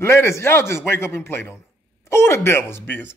Ladies, y'all just wake up and play, don't it? Oh, the devil's busy.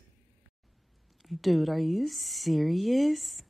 Dude, are you serious?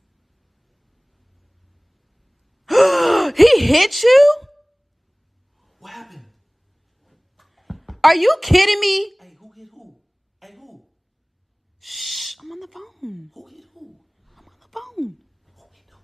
he hit you? What happened? Are you kidding me? Hey, who hit who? Hey, who? Shh, I'm on the phone. Who hit who? I'm on the phone. Who hit who?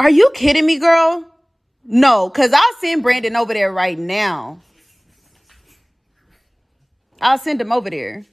Are you kidding me, girl? No, because I'll send Brandon over there right now. I'll send him over there.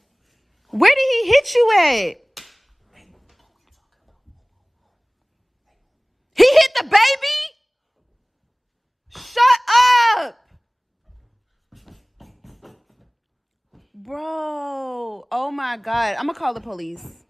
Where did he hit you at? He hit the baby? Shut up. Bro, oh my God. I'm going to call the police.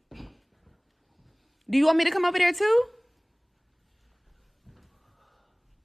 Do you want me to come over there too?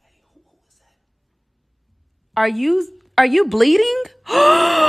Hey, who, who is that? Are you are you bleeding?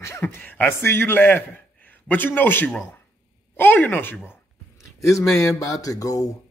Who is that? I see you laughing, but you know she wrong. Oh, you know she wrong. This man about to go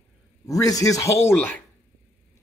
risk his whole life.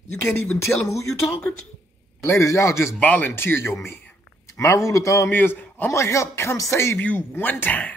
You can't even tell him who you talking to. Ladies, y'all just volunteer your men. My rule of thumb is I'm gonna help come save you one time.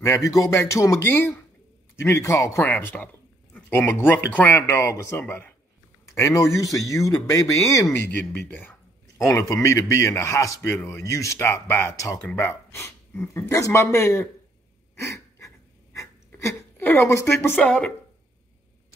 Now, if you go back to him again, you need to call Crime Stopper or McGruff the Crime Dog or somebody. Ain't no use of you, the baby, and me getting beat down. Only for me to be in the hospital and you stop by talking about. That's my man. And I'm gonna stick beside him.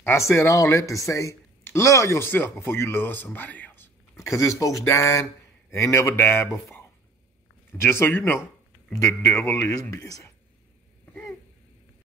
I said all that to say, love yourself before you love somebody else. Cause this folks dying ain't never died before. Just so you know, the devil is busy.